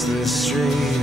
faceless streets,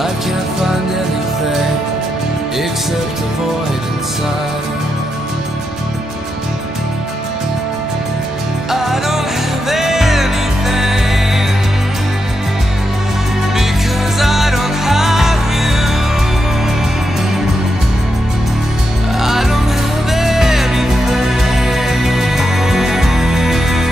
I can't find anything except a void inside.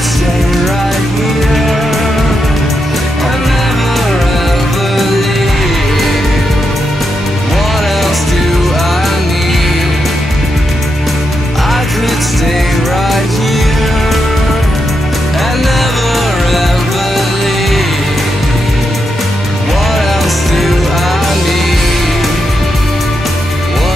Stay right here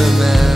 the man